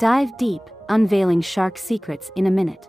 Dive deep, unveiling shark secrets in a minute.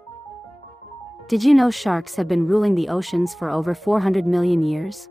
Did you know sharks have been ruling the oceans for over 400 million years?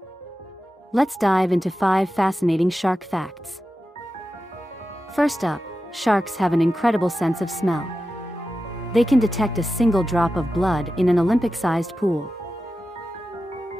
Let's dive into 5 fascinating shark facts. First up, sharks have an incredible sense of smell. They can detect a single drop of blood in an Olympic-sized pool.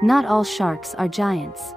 Not all sharks are giants.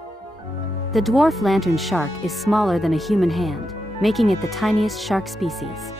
The dwarf lantern shark is smaller than a human hand, making it the tiniest shark species.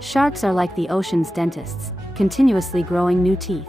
Sharks are like the ocean's dentists, continuously growing new teeth.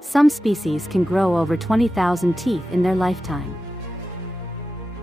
Some species can grow over 20,000 teeth in their lifetime.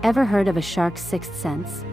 Ever heard of a shark's sixth sense?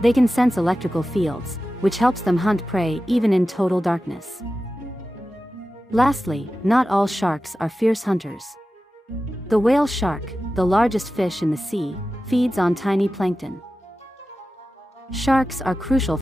They can sense electrical fields, which helps them hunt prey even in total darkness. Lastly, not all sharks are fierce hunters. The whale shark, the largest fish in the sea, feeds on tiny plankton. Sharks are crucial